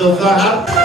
Trường ra hát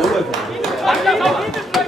Đúng rồi.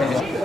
Yes.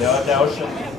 Ja, der auch schon.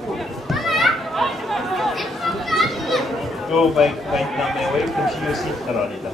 baik-baik nama away continuously kalau kita.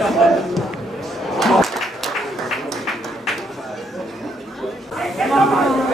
Thank you. Go, go,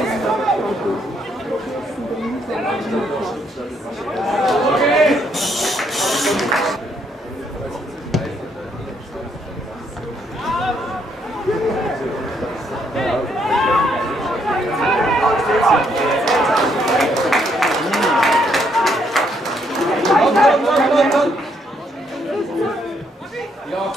go,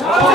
go.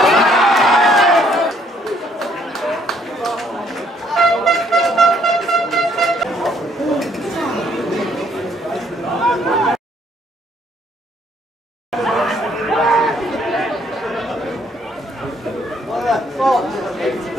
어.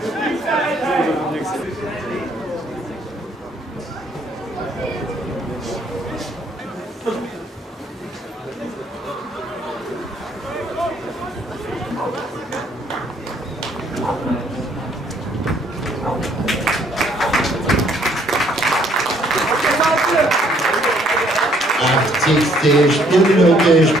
Stage, Doppelgage,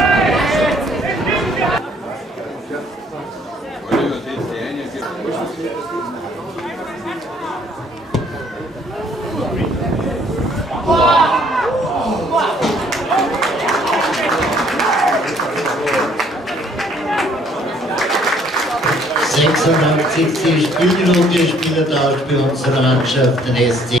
80. Spielminute. Spielertausch bei unserer Mannschaft, den SC.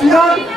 Inan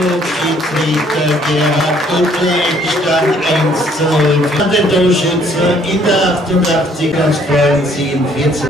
Schiedsrichter Gerhard Dudley stand 1 zu 0. Von den Torschützer in der 88 ganz sie in 14.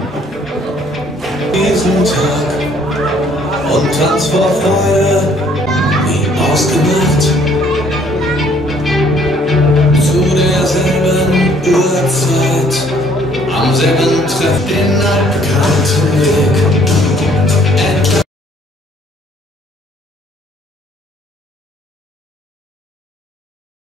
diesen Tag und tanz vor Freude wie ausgemacht. Zu derselben Uhrzeit, am selben Treff den altbekannten Weg.